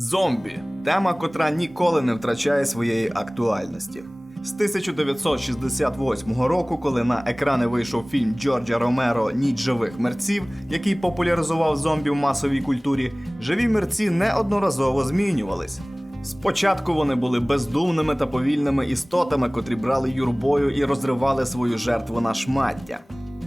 Зомбі тема, котра ніколи не втрачає своєї актуальності. З 1968 року, коли на екрани вийшов фільм Джорджа Ромеро Ніч живих мерців, який популяризував зомбі в масовій культурі, живі мерці неодноразово змінювались. Спочатку вони були бездумними та повільними істотами, котрі брали юрбою і розривали свою жертву на шмаття.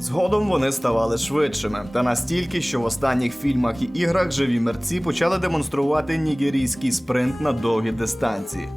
Згодом вони ставали швидшими, та настільки, що в останніх фільмах і іграх живі мерці почали демонструвати нігерійський спринт на довгі дистанції.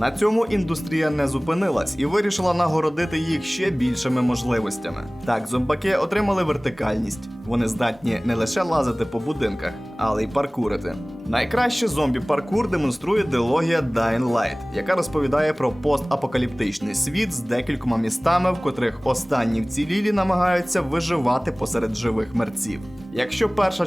На цьому індустрія не зупинилась і вирішила нагородити їх ще більшими можливостями. Так, зомбаки отримали вертикальність. Вони здатні не лише лазити по будинках, але й паркурити. Найкраще зомбі-паркур демонструє дилогія Dying Light, яка розповідає про постапокаліптичний світ з декількома містами, в котрих останні вцілілі намагаються виживати посеред живих мерців. Якщо перша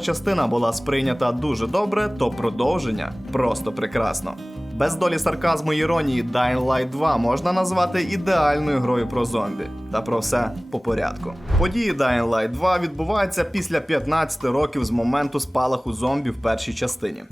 частина була сприйнята дуже добре, то продовження просто прекрасно. Без долі сарказму і іронії Dying Light 2 можна назвати ідеальною грою про зомбі. Та про все по порядку. Події Dying Light 2 відбуваються після 15 років з моменту спалаху зомбі в першій частині.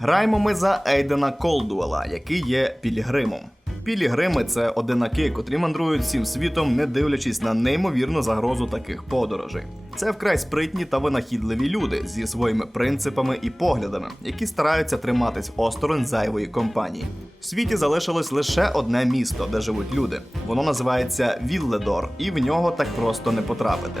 Граємо ми за Ейдена Колдуела, який є пілігримом. Пілігрими це одинаки, котрі мандрують всім світом, не дивлячись на неймовірну загрозу таких подорожей. Це вкрай спритні та винахідливі люди зі своїми принципами і поглядами, які стараються триматись осторонь зайвої компанії. В світі залишилось лише одне місто, де живуть люди. Воно називається Вілледор, і в нього так просто не потрапити.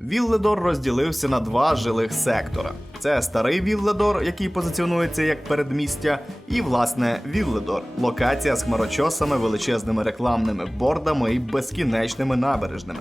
Вілледор розділився на два жилих сектора: це старий Вілледор, який позиціонується як передмістя, і власне Вілледор локація з хмарочосами, величезними рекламними бордами і безкінечними набережними.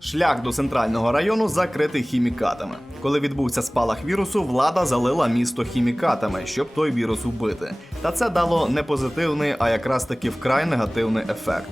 Шлях до центрального району закритий хімікатами. Коли відбувся спалах вірусу, влада залила місто хімікатами, щоб той вірус убити. Та це дало не позитивний, а якраз таки вкрай негативний ефект.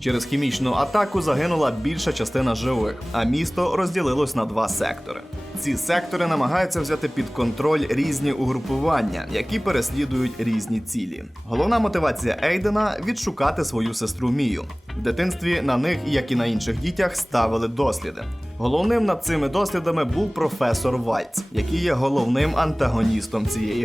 Через хімічну атаку загинула більша частина живих, а місто розділилось на два сектори. Ці сектори намагаються взяти під контроль різні угрупування, які переслідують різні цілі. Головна мотивація Ейдена відшукати свою сестру Мію. В дитинстві на них, як і на інших дітях, ставили досліди. Головним над цими дослідами був професор Вальц, який є головним антагоністом цієї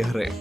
гри.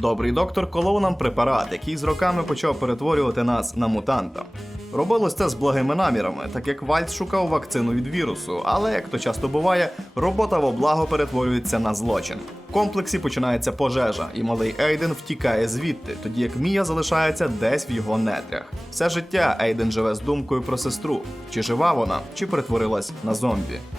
Добрий доктор колов нам препарат, який з роками почав перетворювати нас на мутанта. Робилось це з благими намірами, так як Вальц шукав вакцину від вірусу, але як то часто буває, робота во благо перетворюється на злочин. В комплексі починається пожежа, і малий Ейден втікає звідти, тоді як Мія залишається десь в його нетрях. Все життя Ейден живе з думкою про сестру: чи жива вона, чи перетворилась на зомбі.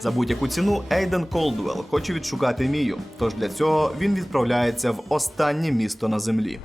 За будь-яку ціну Ейден Колдуел хоче відшукати Мію, тож для цього він відправляється в останнє місто на землі.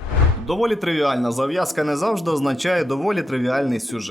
Доволі тривіальна зав'язка не завжди означає доволі тривіальний сюжет.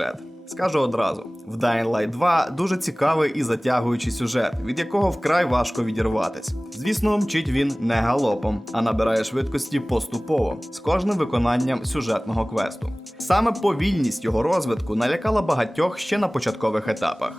Скажу одразу: в Dying Light 2 дуже цікавий і затягуючий сюжет, від якого вкрай важко відірватись. Звісно, мчить він не галопом, а набирає швидкості поступово з кожним виконанням сюжетного квесту. Саме повільність його розвитку налякала багатьох ще на початкових етапах.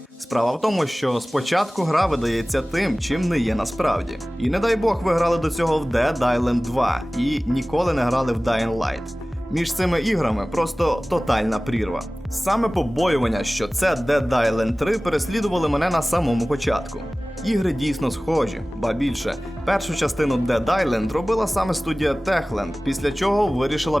Справа в тому, що спочатку гра видається тим, чим не є насправді. І не дай Бог ви грали до цього в Dead Island 2 і ніколи не грали в Dying Light. Між цими іграми просто тотальна прірва. Саме побоювання, що це Dead Island 3 переслідували мене на самому початку. Ігри дійсно схожі, ба більше, першу частину Dead Island робила саме студія Techland, після чого вирішила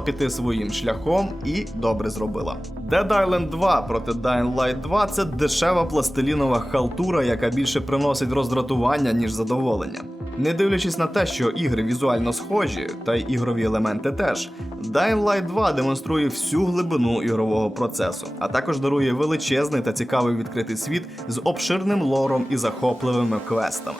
піти своїм шляхом і добре зробила. Dead Island 2 проти Dying Light 2 це дешева пластилінова халтура, яка більше приносить роздратування, ніж задоволення. Не дивлячись на те, що ігри візуально схожі, та й ігрові елементи теж, Dying Light 2 демонструє всю глибину ігрового процесу, а також дарує величезний та цікавий відкритий світ з обширним лором і захопливими квестами.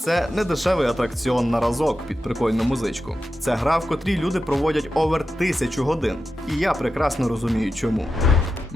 Це не дешевий атракціон на разок під прикольну музичку. Це гра, в котрій люди проводять овер тисячу годин, і я прекрасно розумію чому.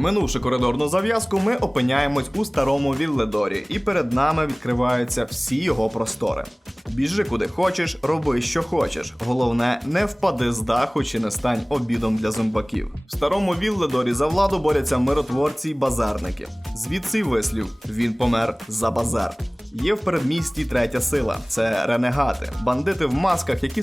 Минувши коридорну зав'язку, ми опиняємось у старому Вілледорі, і перед нами відкриваються всі його простори. Біжи куди хочеш, роби що хочеш. Головне, не впади з даху чи не стань обідом для зомбаків. В старому Вілледорі за владу борються миротворці й базарники. Звідси й вислів він помер за базар. Є в передмісті третя сила це ренегати, бандити в масках, які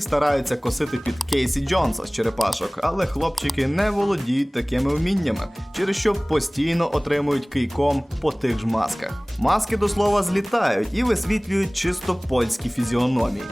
стараються косити під Кейсі Джонса з черепашок, але хлопчики не володіють такими вміннями, через що постійно отримують кийком по тих ж масках. Маски до слова злітають і висвітлюють чисто польські фізіономії.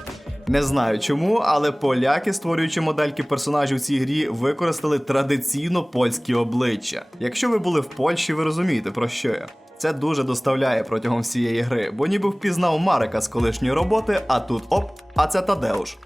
Не знаю чому, але поляки, створюючи модельки персонажів в цій грі, використали традиційно польські обличчя. Якщо ви були в Польщі, ви розумієте про що я. Це дуже доставляє протягом всієї гри, бо ніби впізнав Марика з колишньої роботи, а тут оп, а це Тадеуш.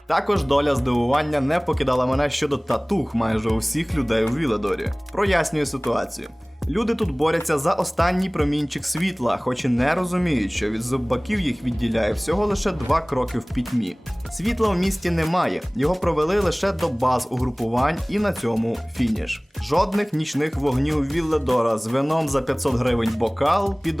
Також доля здивування не покидала мене щодо татух майже у всіх людей у Віледорі. Прояснюю ситуацію. Люди тут борються за останній промінчик світла, хоч і не розуміють, що від зубаків їх відділяє всього лише два кроки в пітьмі. Світла в місті немає, його провели лише до баз угрупувань і на цьому фініш. Жодних нічних вогнів Вілледора з вином за 500 гривень бокал під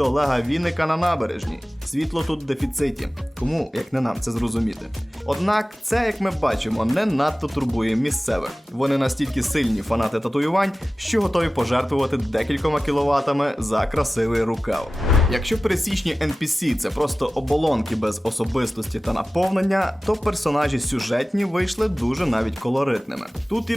Олега Вінника на набережній. Світло тут в дефіциті. Кому, як не нам, це зрозуміти. Однак, це, як ми бачимо, не надто турбує місцевих. Вони настільки сильні фанати татуювань, що готові пожертвувати декількома кіловатами за красивий рукав. Якщо пересічні NPC це просто оболонки без особистості та наповнення, то персонажі сюжетні вийшли дуже навіть колоритними. Тут і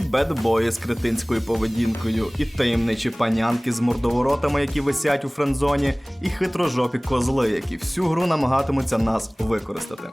бедбої з кретинською поведінкою, і таємничі панянки з мордоворотами, які висять у френдзоні, і хитрожопі козли, які всю гру намагатимуться нас використати.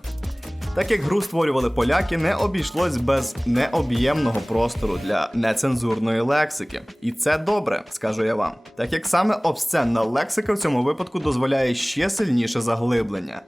Так як гру створювали поляки, не обійшлось без необ'ємного простору для нецензурної лексики. І це добре, скажу я вам. Так як саме обсценна лексика в цьому випадку дозволяє ще сильніше заглиблення.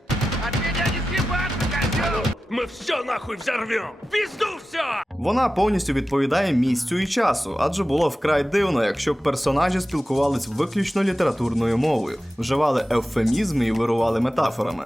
Мы все нахуй взорвем! Пизду все! Вона повністю відповідає місцю і часу, адже було вкрай дивно, якщо б персонажі спілкувались виключно літературною мовою, вживали евфемізми і вирували метафорами.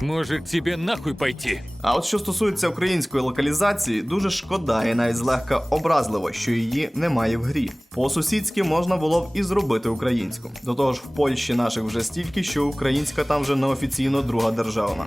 Может, тебе нахуй пойти? А от що стосується української локалізації, дуже шкода і навіть злегка образливо, що її немає в грі. По-сусідськи можна було б і зробити українську. До того ж, в Польщі наших вже стільки, що українська там вже неофіційно друга державна.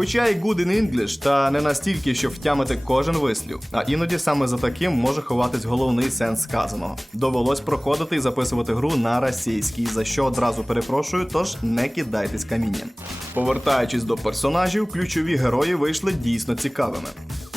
Хоча й good in English, та не настільки, щоб втямити кожен вислів, а іноді саме за таким може ховатись головний сенс сказаного. Довелось проходити і записувати гру на російській, за що одразу перепрошую, тож не кидайтесь камінням. Повертаючись до персонажів, ключові герої вийшли дійсно цікавими.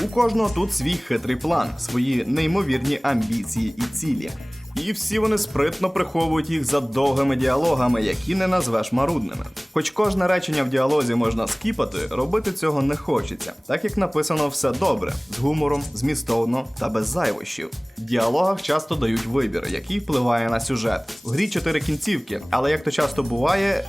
У кожного тут свій хитрий план, свої неймовірні амбіції і цілі. І всі вони спритно приховують їх за довгими діалогами, які не назвеш марудними. Хоч кожне речення в діалозі можна скіпати, робити цього не хочеться, так як написано все добре, з гумором, змістовно та без зайвощів. В діалогах часто дають вибір, який впливає на сюжет. В грі чотири кінцівки, але як то часто буває,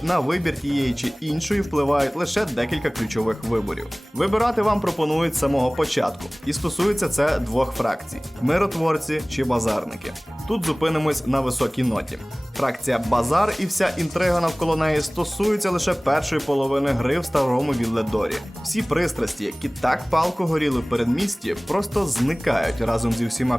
на вибір тієї чи іншої впливають лише декілька ключових виборів. Вибирати вам пропонують з самого початку, і стосується це двох фракцій: миротворці чи базарники. Тут зупинимось на високій ноті. Фракція Базар і вся інтрига навколо неї стосуються лише першої половини гри в старому Вілледорі. Всі пристрасті, які так палко горіли в передмісті, просто зникають разом зі всіма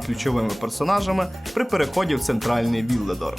ключовими персонажами при переході в центральний Вілледор.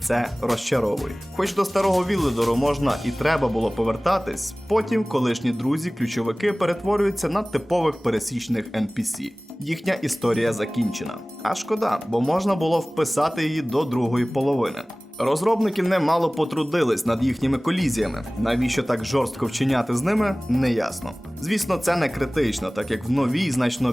Це розчаровує. Хоч до старого Вілледору можна і треба було повертатись, потім колишні друзі-ключовики перетворюються на типових пересічних NPC. Їхня історія закінчена. А шкода, бо можна було вписати її до другої половини. Розробники немало потрудились над їхніми колізіями. Навіщо так жорстко вчиняти з ними, неясно. Звісно, це не критично, так як в новій, значно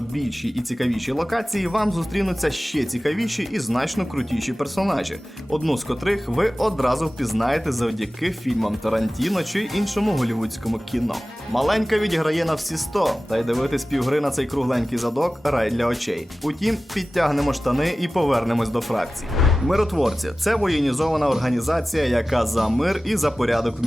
більшій і цікавішій локації вам зустрінуться ще цікавіші і значно крутіші персонажі, одну з котрих ви одразу впізнаєте завдяки фільмам Тарантіно чи іншому голівудському кіно. Маленька відіграє на всі 100, та й дивитись півгри на цей кругленький задок рай для очей. Утім, підтягнемо штани і повернемось до фракцій. Миротворці це воєнізована організація, яка за мир і за порядок в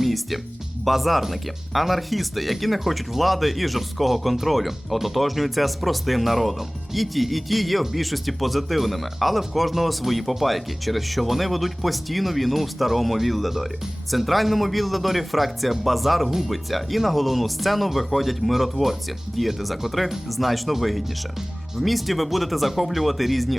місті. Базарники, анархісти, які не хочуть влади і жорсткого контролю, ототожнюються з простим народом. І ті, і ті є в більшості позитивними, але в кожного свої попайки, через що вони ведуть постійну війну в старому Вілледорі. В центральному Вілледорі фракція Базар губиться, і на головну сцену виходять миротворці, діяти за котрих значно вигідніше. В місті ви будете захоплювати різні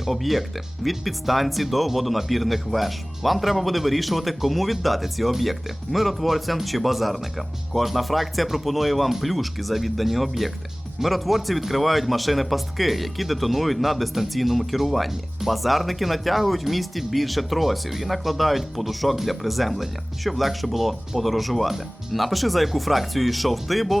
об'єкти від підстанцій до водонапірних веж. Вам треба буде вирішувати, кому віддати ці об'єкти миротворцям чи базарникам. Кожна фракція пропонує вам плюшки за віддані об'єкти. Миротворці відкривають машини пастки, які детонують на дистанційному керуванні. Базарники натягують в місті більше тросів і накладають подушок для приземлення, щоб легше було подорожувати. Напиши за яку фракцію йшов ти, бо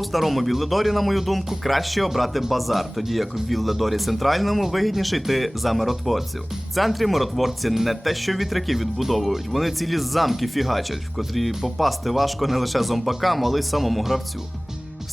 в старому Вілледорі, на мою думку, краще обрати базар, тоді як в Вілледорі центральному вигідніше йти за миротворців. В центрі миротворці не те, що вітряки відбудовують, вони цілі замки фігачать, в котрі попасти важко не лише зомбакам, але й самому гравцю.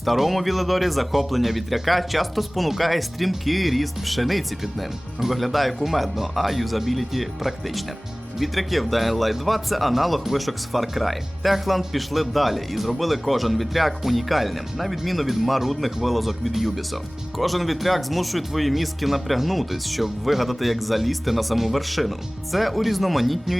Старому Віледорі захоплення вітряка часто спонукає стрімкий ріст пшениці під ним. Виглядає кумедно, а юзабіліті практичне. Вітряки в Dying Light 2 це аналог вишок з Far Cry. Techland пішли далі і зробили кожен вітряк унікальним, на відміну від марудних вилазок від Ubisoft. Кожен вітряк змушує твої мізки напрягнутись, щоб вигадати, як залізти на саму вершину. Це урізноманітнює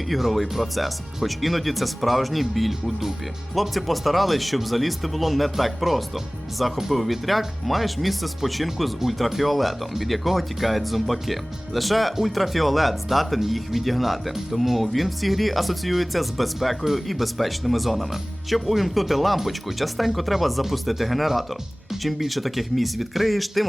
ігровий процес, хоч іноді це справжній біль у дупі. Хлопці постарались, щоб залізти було не так просто. Захопив вітряк, маєш місце спочинку з ультрафіолетом, від якого тікають зомбаки. Лише ультрафіолет здатен їх відігнати, тому він в цій грі асоціюється з безпекою і безпечними зонами. Щоб увімкнути лампочку, частенько треба запустити генератор. Чим більше таких місць відкриєш, тим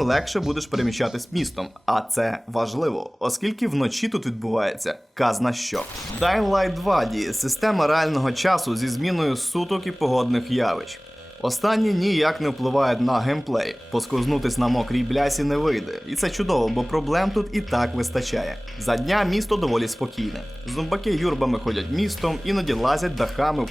легше будеш переміщатись містом. А це важливо, оскільки вночі тут відбувається казна що. Dying Light 2 діє система реального часу зі зміною суток і погодних явищ. Останні ніяк не впливають на геймплей. Поскознутись на мокрій блясі не вийде, і це чудово, бо проблем тут і так вистачає. За дня місто доволі спокійне. Зомбаки юрбами ходять містом, іноді лазять дахами в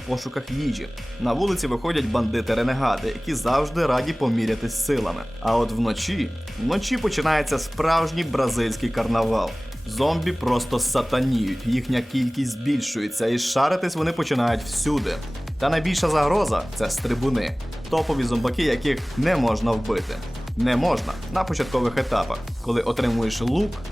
пошуках їжі. На вулиці виходять бандити-ренегати, які завжди раді помірятись силами. А от вночі, вночі починається справжній бразильський карнавал. Зомбі просто сатаніють, їхня кількість збільшується, і шаритись вони починають всюди. Та найбільша загроза це стрибуни, топові зомбаки, яких не можна вбити. Не можна на початкових етапах. Коли отримуєш лук,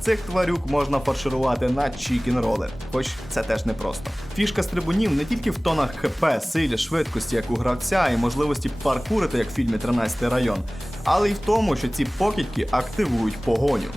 цих тварюк можна фарширувати на чікін-роли, хоч це теж непросто. Фішка стрибунів не тільки в тонах ХП, силі, швидкості, як у гравця, і можливості паркурити, як в фільмі 13 район, але й в тому, що ці покидьки активують погоню.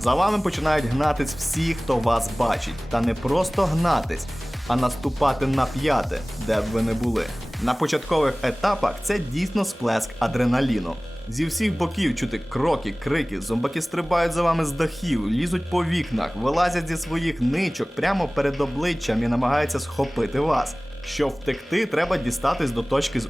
За вами починають гнатись всі, хто вас бачить. Та не просто гнатись, а наступати на п'яте, де б ви не були. На початкових етапах це дійсно сплеск адреналіну. Зі всіх боків чути кроки, крики, зомбаки стрибають за вами з дахів, лізуть по вікнах, вилазять зі своїх ничок прямо перед обличчям і намагаються схопити вас. Щоб втекти, треба дістатись до точки з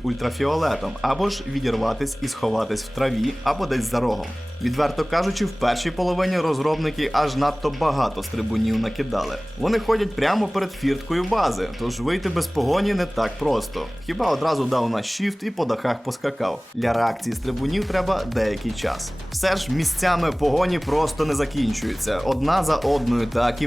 ультрафіолетом, або ж відірватись і сховатись в траві, або десь за рогом. Відверто кажучи, в першій половині розробники аж надто багато стрибунів накидали. Вони ходять прямо перед фірткою бази, тож вийти без погоні не так просто. Хіба одразу дав на shift і по дахах поскакав. Для реакції стрибунів треба деякий час. Все ж місцями погоні просто не закінчуються. Одна за одною так і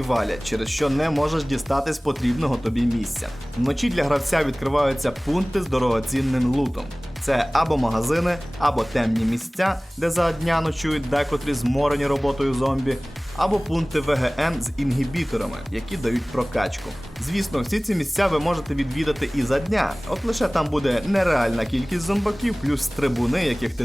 валять, через що не можеш дістати з потрібного тобі місця. Вночі для гравця відкриваються пункти з дорогоцінним лутом. Це або магазини, або темні місця, де за дня ночують декотрі зморені роботою зомбі, або пункти ВГМ з інгібіторами, які дають прокачку. Звісно, всі ці місця ви можете відвідати і за дня, от лише там буде нереальна кількість зомбаків, плюс трибуни, яких ти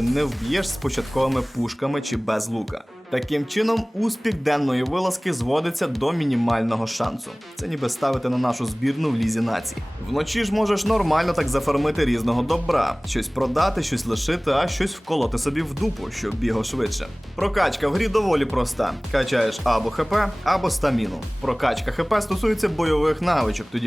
не вб'єш з початковими пушками чи без лука. Таким чином, успіх денної вилазки зводиться до мінімального шансу. Це ніби ставити на нашу збірну в лізі націй. Вночі ж можеш нормально так зафармити різного добра, щось продати, щось лишити, а щось вколоти собі в дупу, щоб бігав швидше. Прокачка в грі доволі проста: качаєш або ХП, або стаміну. Прокачка ХП стосується бойових навичок, тоді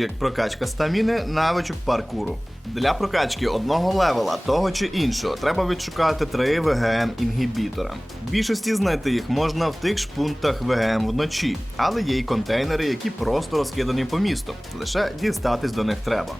як прокачка стаміни навичок паркуру. Для прокачки одного левела, того чи іншого, треба відшукати три ВГМ інгібітора. Більшості знайти їх можна в тих ж пунктах ВГМ вночі, але є й контейнери, які просто розкидані по місту. Лише дістатись до них треба.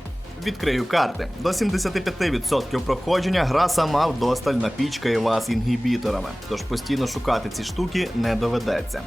Відкрию карти. До 75% проходження гра сама вдосталь напічкає вас інгібіторами, тож постійно шукати ці штуки не доведеться.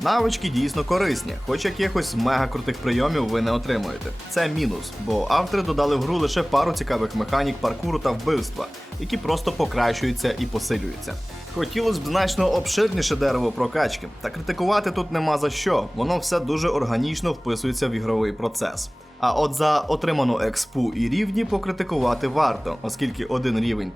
Навички дійсно корисні, хоч якихось мега крутих прийомів ви не отримуєте. Це мінус, бо автори додали в гру лише пару цікавих механік паркуру та вбивства, які просто покращуються і посилюються. Хотілося б значно обширніше дерево прокачки, та критикувати тут нема за що, воно все дуже органічно вписується в ігровий процес. А от за отриману експу і рівні покритикувати варто, оскільки один рівень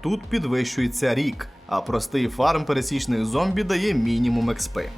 тут підвищується рік, а простий фарм пересічних зомбі дає мінімум експи.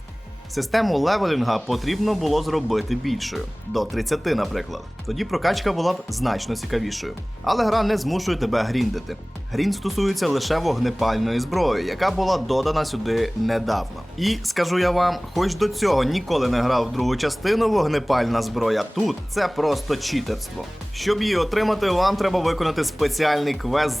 Систему левелінга потрібно було зробити більшою до 30, наприклад. Тоді прокачка була б значно цікавішою. Але гра не змушує тебе гріндити. Грінд стосується лише вогнепальної зброї, яка була додана сюди недавно. І скажу я вам, хоч до цього ніколи не грав в другу частину, вогнепальна зброя тут це просто читерство. Щоб її отримати, вам треба виконати спеціальний квест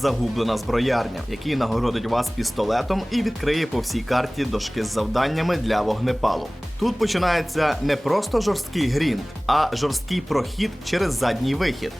Загублена зброярня, який нагородить вас пістолетом і відкриє по всій карті дошки з завданнями для вогнепалу. Тут починається не просто жорсткий грінд, а жорсткий прохід через задній вихід.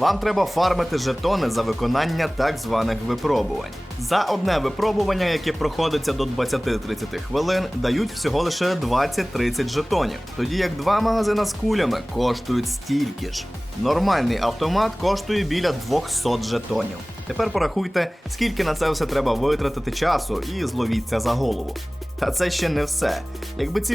Вам треба фармити жетони за виконання так званих випробувань. За одне випробування, яке проходиться до 20-30 хвилин, дають всього лише 20-30 жетонів, тоді як два магазина з кулями коштують стільки ж. Нормальний автомат коштує біля 200 жетонів. Тепер порахуйте, скільки на це все треба витратити часу і зловіться за голову. Та це ще не все. Якби ці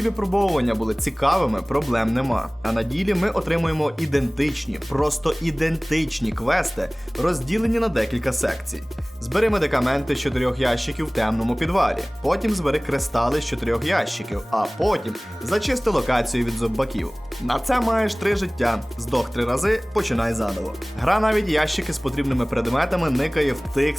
випробовування були цікавими, проблем нема. А на ділі ми отримуємо ідентичні, просто ідентичні квести, розділені на декілька секцій. Збери медикаменти з чотирьох ящиків в темному підвалі. Потім збери кристали з чотирьох ящиків, а потім зачисти локацію від зомбаків. На це маєш три життя. Здох три рази, починай заново. Гра навіть ящики з потрібними предметами никає в тих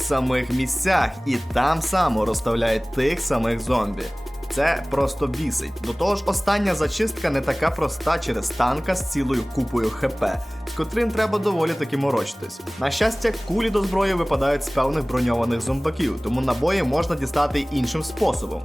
самих місцях і там само розставляє тих самих зомбі. Це просто бісить. До того ж, остання зачистка не така проста через танка з цілою купою ХП, з котрим треба доволі таки морочитись. На щастя, кулі до зброї випадають з певних броньованих зомбаків, тому набої можна дістати іншим способом.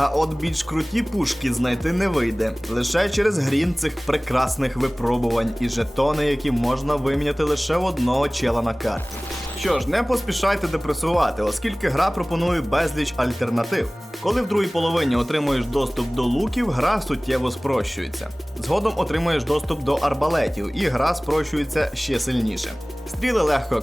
А от більш круті пушки знайти не вийде лише через грін цих прекрасних випробувань і жетони, які можна виміняти лише в одного чела на карті. Що ж, не поспішайте депресувати, оскільки гра пропонує безліч альтернатив. Коли в другій половині отримуєш доступ до луків, гра суттєво спрощується. Згодом отримуєш доступ до арбалетів, і гра спрощується ще сильніше. Стріли легко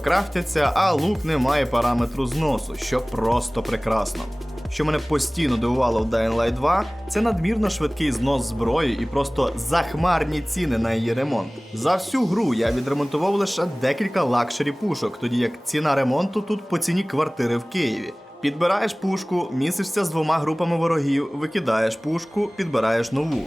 крафтяться, а лук не має параметру зносу, що просто прекрасно. Що мене постійно дивувало в Dying Light 2, це надмірно швидкий знос зброї і просто захмарні ціни на її ремонт. За всю гру я відремонтував лише декілька лакшері пушок, тоді як ціна ремонту тут по ціні квартири в Києві. Підбираєш пушку, місишся з двома групами ворогів, викидаєш пушку, підбираєш нову.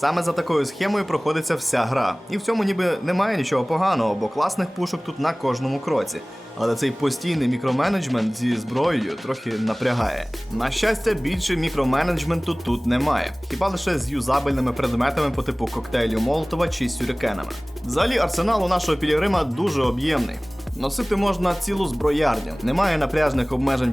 Саме за такою схемою проходиться вся гра. І в цьому ніби немає нічого поганого, бо класних пушок тут на кожному кроці. Але цей постійний мікроменеджмент зі зброєю трохи напрягає. На щастя, більше мікроменеджменту тут немає, хіба лише з юзабельними предметами по типу коктейлю Молотова чи сюрикенами. Взагалі, арсенал у нашого Пілігрима дуже об'ємний. Носити можна цілу зброярню, немає напряжних обмежень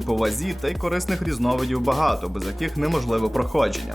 по вазі та й корисних різновидів багато, без яких неможливе проходження.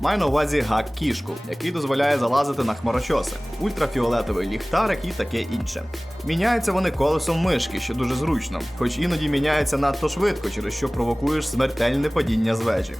Маю на увазі гак кішку, який дозволяє залазити на хмарочоси, ультрафіолетовий ліхтарик і таке інше. Міняються вони колесом мишки, що дуже зручно, хоч іноді міняються надто швидко, через що провокуєш смертельне падіння з вежі.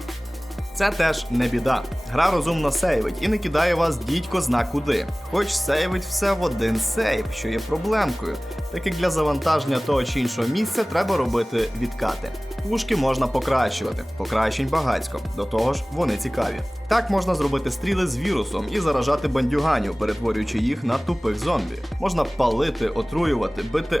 Це теж не біда. Гра розумно сейвить і не кидає вас дідько зна куди. Хоч сейвить все в один сейв, що є проблемкою, так як для завантаження того чи іншого місця треба робити відкати. Пушки можна покращувати, покращень багацько, до того ж вони цікаві. Так можна зробити стріли з вірусом і заражати бандюганів, перетворюючи їх на тупих зомбі. Можна палити, отруювати, бити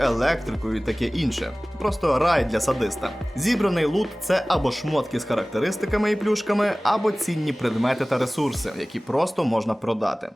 електрикою і таке інше. Просто рай для садиста. Зібраний лут це або шмотки з характеристиками і плюшками, або цінні предмети та ресурси, які просто можна продати.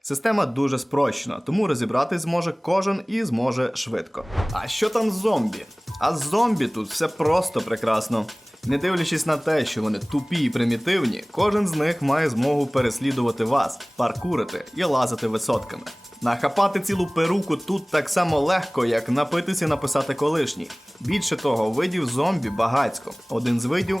Система дуже спрощена, тому розібратись зможе кожен і зможе швидко. А що там з зомбі? А з зомбі тут все просто прекрасно. Не дивлячись на те, що вони тупі і примітивні, кожен з них має змогу переслідувати вас, паркурити і лазити висотками. Нахапати цілу перуку тут так само легко, як напитися написати колишній. Більше того, видів зомбі багацько. Один з видів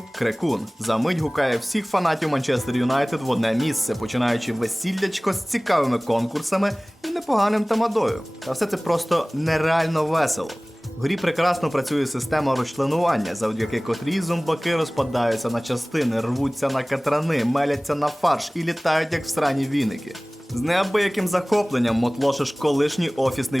крекун. За мить гукає всіх фанатів Манчестер Юнайтед в одне місце, починаючи весіллячко з цікавими конкурсами і непоганим тамадою. Та все це просто нереально весело. В грі прекрасно працює система розчленування, завдяки котрій зомбаки розпадаються на частини, рвуться на катрани, меляться на фарш і літають як всрані віники. З неабияким захопленням мотлошиш колишній офісний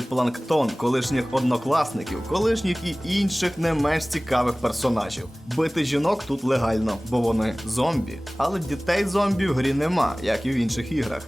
планктон, колишніх однокласників, колишніх і інших не менш цікавих персонажів. Бити жінок тут легально, бо вони зомбі. Але дітей зомбі в грі нема, як і в інших іграх.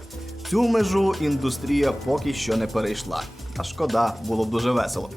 Цю межу індустрія поки що не перейшла. А шкода, було б дуже весело.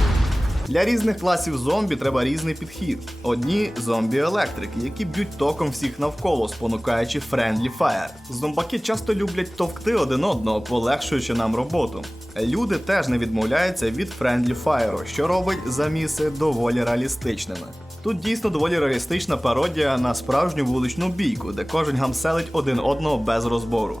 Для різних класів зомбі треба різний підхід. Одні зомбі-електрики, які б'ють током всіх навколо, спонукаючи friendly fire. Зомбаки часто люблять товкти один одного, полегшуючи нам роботу. Люди теж не відмовляються від friendly fire, що робить заміси доволі реалістичними. Тут дійсно доволі реалістична пародія на справжню вуличну бійку, де кожен гамселить один одного без розбору.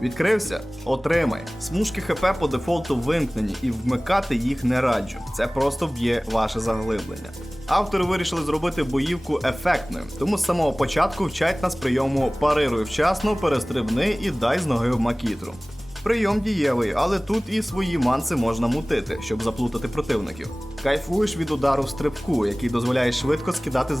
Відкрився? Отримай. Смужки ХП по дефолту вимкнені і вмикати їх не раджу. Це просто б'є ваше заглиблення. Автори вирішили зробити боївку ефектною, тому з самого початку вчать нас прийому парируй вчасно, перестрибни і дай з ноги в макітру. Прийом дієвий, але тут і свої манси можна мутити, щоб заплутати противників. Кайфуєш від удару стрибку, який дозволяє швидко скидати з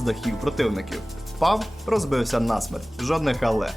дахів противників. Впав, розбився насмерть, жодних але.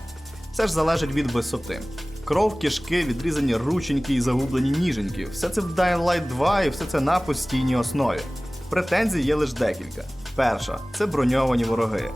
Це ж залежить від висоти. Кров, кишки, відрізані рученьки і загублені ніженьки. Все це в Dying Light 2 і все це на постійній основі. Претензій є лише декілька. Перша це броньовані вороги.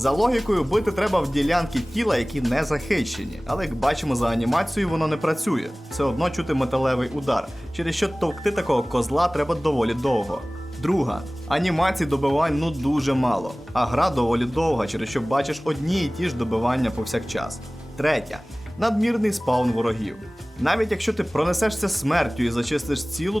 За логікою, бити треба в ділянки тіла, які не захищені, але як бачимо за анімацією, воно не працює. Все одно чути металевий удар, через що товкти такого козла треба доволі довго. Друга анімацій добивань ну дуже мало, а гра доволі довга, через що бачиш одні і ті ж добивання повсякчас. Третя надмірний спаун ворогів. Навіть якщо ти пронесешся смертю і зачистиш цілу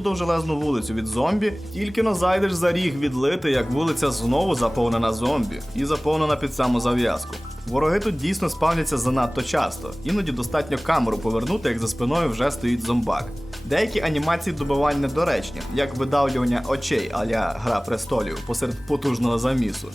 довжелезну вулицю від зомбі, тільки но зайдеш за ріг відлити, як вулиця знову заповнена зомбі і заповнена під саму зав'язку. Вороги тут дійсно спавняться занадто часто, іноді достатньо камеру повернути, як за спиною вже стоїть зомбак. Деякі анімації добивань недоречні, як видавлювання очей аля Гра престолів посеред потужного замісу.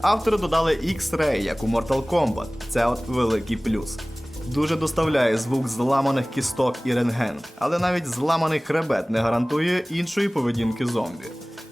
Автори додали X-Ray, як у Mortal Kombat. Це от великий плюс. Дуже доставляє звук зламаних кісток і рентген, але навіть зламаний хребет не гарантує іншої поведінки зомбі.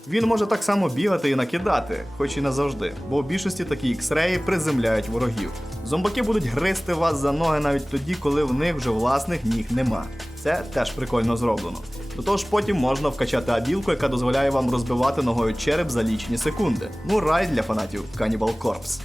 Він може так само бігати і накидати, хоч і не завжди, бо у більшості такі ікс-реї приземляють ворогів. Зомбаки будуть гризти вас за ноги навіть тоді, коли в них вже власних ніг нема. Це теж прикольно зроблено. До того ж потім можна вкачати абілку, яка дозволяє вам розбивати ногою череп за лічені секунди. Ну рай для фанатів Cannibal Corpse.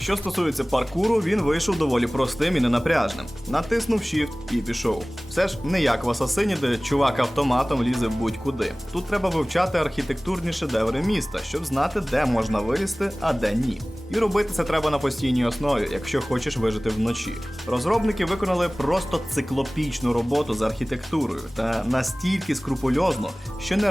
Що стосується паркуру, він вийшов доволі простим і ненапряжним. Натиснув Shift і пішов. Все ж не як в Асасині, де чувак автоматом лізе будь-куди. Тут треба вивчати архітектурні шедеври міста, щоб знати, де можна вилізти, а де ні. І робити це треба на постійній основі, якщо хочеш вижити вночі. Розробники виконали просто циклопічну роботу з архітектурою та настільки скрупульозно, що не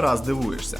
раз дивуєшся.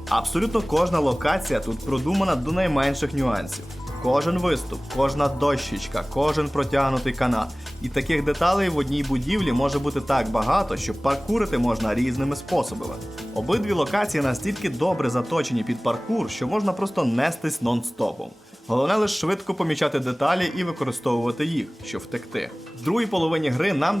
Абсолютно кожна локація тут продумана до найменших нюансів. Кожен виступ, кожна дощечка, кожен протягнутий канат. І таких деталей в одній будівлі може бути так багато, що паркурити можна різними способами. Обидві локації настільки добре заточені під паркур, що можна просто нестись нон-стопом. Головне лише швидко помічати деталі і використовувати їх, щоб втекти. В другій половині гри нам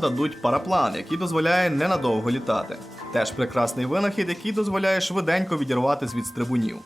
дадуть параплан, який дозволяє ненадовго літати. Теж прекрасний винахід, який дозволяє швиденько відірватися від стрибунів.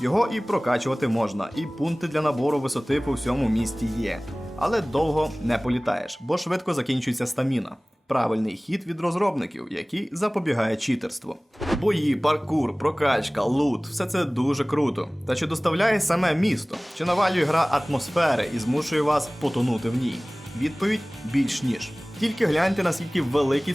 Його і прокачувати можна, і пункти для набору висоти по всьому місті є. Але довго не політаєш, бо швидко закінчується стаміна. Правильний хід від розробників, який запобігає читерству. Бої, паркур, прокачка, лут все це дуже круто. Та чи доставляє саме місто? Чи навалює гра атмосфери і змушує вас потонути в ній? Відповідь більш ніж. Тільки гляньте, наскільки великий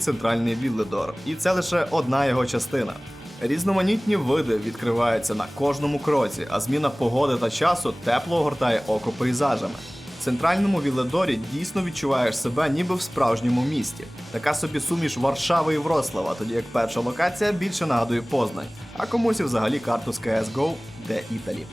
центральний Вілледор, і це лише одна його частина. Різноманітні види відкриваються на кожному кроці, а зміна погоди та часу тепло огортає око пейзажами. В центральному Віледорі дійсно відчуваєш себе ніби в справжньому місті. Така собі суміш Варшави і Врослава, тоді як перша локація більше нагадує Познань, а комусь і взагалі карту з CSGO, де Італі.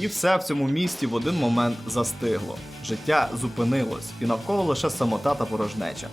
І все в цьому місті в один момент застигло. Життя зупинилось, і навколо лише самота та порожнеча.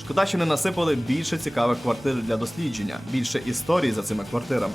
Шкода, що не насипали більше цікавих квартир для дослідження, більше історій за цими квартирами.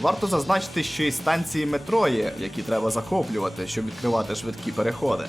Варто зазначити, що і станції метро є, які треба захоплювати, щоб відкривати швидкі переходи.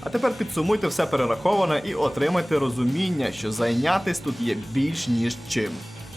А тепер підсумуйте все перераховане і отримайте розуміння, що зайнятись тут є більш ніж чим.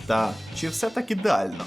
Та чи все так ідеально?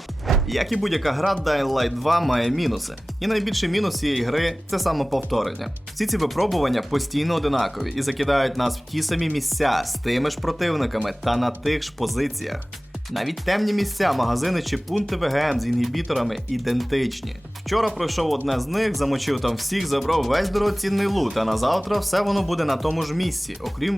Як і будь-яка гра, Dying Light 2 має мінуси. І найбільший мінус цієї гри це самоповторення. Всі ці випробування постійно одинакові і закидають нас в ті самі місця з тими ж противниками та на тих ж позиціях. Навіть темні місця, магазини чи пункти ВГН з інгібіторами ідентичні. Вчора пройшов одне з них, замочив там всіх, забрав весь дорогоцінний лут, а на завтра все воно буде на тому ж місці, окрім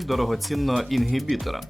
дорогоцінного інгібітора.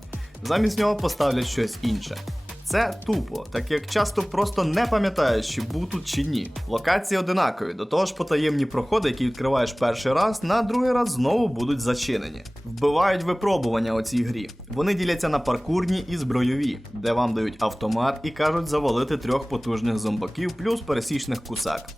Замість нього поставлять щось інше. Це тупо, так як часто просто не пам'ятаєш, чи був тут чи ні. Локації одинакові, до того ж потаємні проходи, які відкриваєш перший раз, на другий раз знову будуть зачинені. Вбивають випробування у цій грі. Вони діляться на паркурні і збройові, де вам дають автомат і кажуть завалити трьох потужних зомбаків плюс пересічних кусак.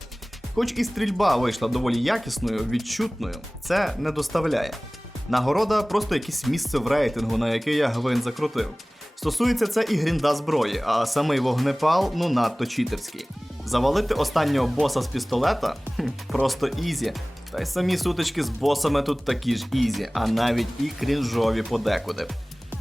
Хоч і стрільба вийшла доволі якісною, відчутною, це не доставляє. Нагорода просто якесь місце в рейтингу, на яке я гвинт закрутив. Стосується це і грінда зброї, а самий вогнепал ну надто читерський. Завалити останнього боса з пістолета просто ізі. Та й самі сутички з босами тут такі ж ізі, а навіть і крінжові подекуди.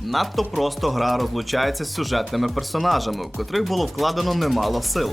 Надто просто гра розлучається з сюжетними персонажами, в котрих було вкладено немало сил.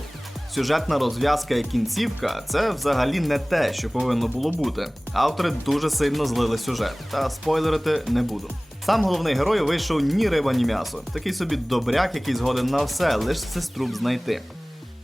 Сюжетна розв'язка і кінцівка це взагалі не те, що повинно було бути. Автори дуже сильно злили сюжет, та спойлерити не буду. Сам головний герой вийшов ні риба, ні м'ясо. Такий собі добряк, який згоден на все, лиш сестру б знайти.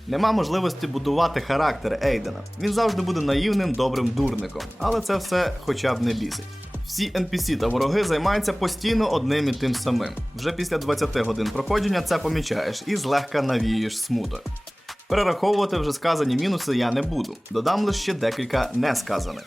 Нема можливості будувати характер Ейдена. Він завжди буде наївним, добрим дурником, але це все хоча б не бісить. Всі NPC та вороги займаються постійно одним і тим самим. Вже після 20 годин проходження це помічаєш і злегка навіюєш смуток. Перераховувати вже сказані мінуси я не буду, додам лише ще декілька несказаних.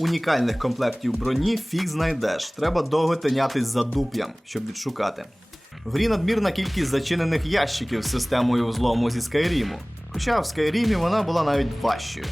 Унікальних комплектів броні фіг знайдеш, треба довго тинятись за дуп'ям, щоб відшукати. В грі надмірна кількість зачинених ящиків з системою взлому зі Скайріму, хоча в Скайрімі вона була навіть важчою.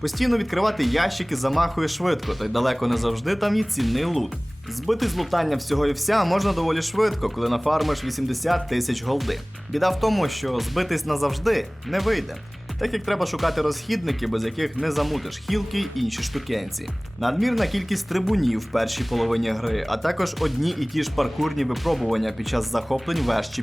Постійно відкривати ящики замахує швидко, та й далеко не завжди там є цінний лут. Збити з лутання всього і вся можна доволі швидко, коли нафармиш 80 тисяч голди. Біда в тому, що збитись назавжди не вийде, так як треба шукати розхідники, без яких не замутиш хілки й інші штукенці. Надмірна кількість трибунів в першій половині гри, а також одні і ті ж паркурні випробування під час захоплень веж чи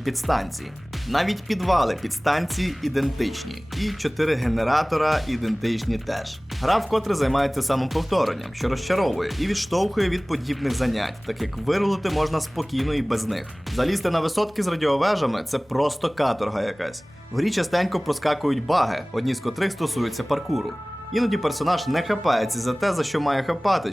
підстанцій. Навіть підвали підстанції ідентичні, і чотири генератора ідентичні теж. Гра вкотре займається самоповторенням, що розчаровує і відштовхує від подібних занять, так як вирулити можна спокійно і без них. Залізти на висотки з радіовежами це просто каторга якась. В грі частенько проскакують баги, одні з котрих стосуються паркуру. Іноді персонаж не хапається за те, за що має хапати,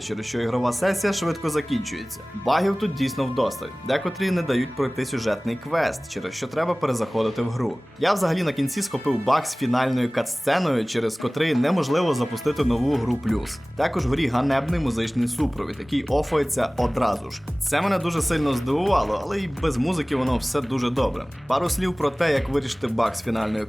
через що ігрова сесія швидко закінчується. Багів тут дійсно вдосталь, декотрі не дають пройти сюжетний квест, через що треба перезаходити в гру. Я взагалі на кінці схопив баг з фінальною катсценою, через котрий неможливо запустити нову гру плюс. Також в грі ганебний музичний супровід, який офається одразу ж. Це мене дуже сильно здивувало, але й без музики воно все дуже добре. Пару слів про те, як вирішити баг з фінальною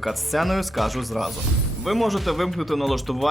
катсценою, скажу зразу. Ви можете вимкнути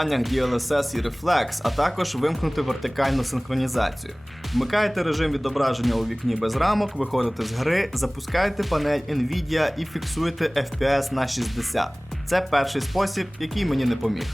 налаштуваннях DLSS і Reflex, а також вимкнути вертикальну синхронізацію. Вмикаєте режим відображення у вікні без рамок, виходите з гри, запускаєте панель Nvidia і фіксуєте FPS на 60. Це перший спосіб, який мені не поміг.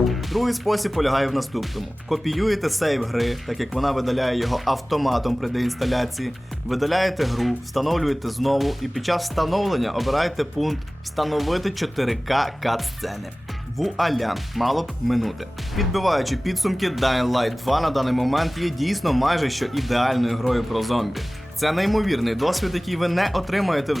Другий спосіб полягає в наступному: копіюєте сейв гри, так як вона видаляє його автоматом при деінсталяції, видаляєте гру, встановлюєте знову і під час встановлення обираєте пункт Встановити 4К кат-сцени. Вуаля, мало б минути. Підбиваючи підсумки, Dying Light 2 на даний момент є дійсно майже що ідеальною грою про зомбі. Це неймовірний досвід, який ви не отримаєте в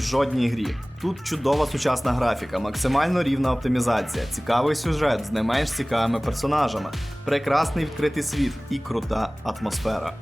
жодній грі. Тут чудова сучасна графіка, максимально рівна оптимізація, цікавий сюжет з не менш цікавими персонажами, прекрасний відкритий світ і крута атмосфера.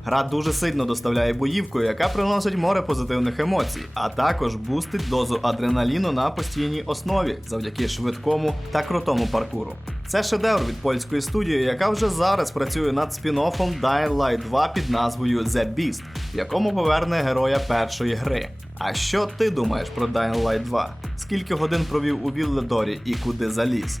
Гра дуже сильно доставляє боївкою, яка приносить море позитивних емоцій, а також бустить дозу адреналіну на постійній основі завдяки швидкому та крутому паркуру. Це шедевр від польської студії, яка вже зараз працює над спін-оффом Dying Light 2 під назвою The Beast, в якому поверне героя першої гри. А що ти думаєш про Dying Light 2? Скільки годин провів у Вілледорі і куди заліз?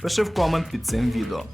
Пиши в комент під цим відео.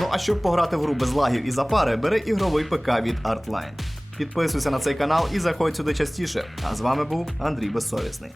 Ну а щоб пограти в гру без лагів і запари, бери ігровий ПК від Artline. Підписуйся на цей канал і заходь сюди частіше. А з вами був Андрій Безсовісний.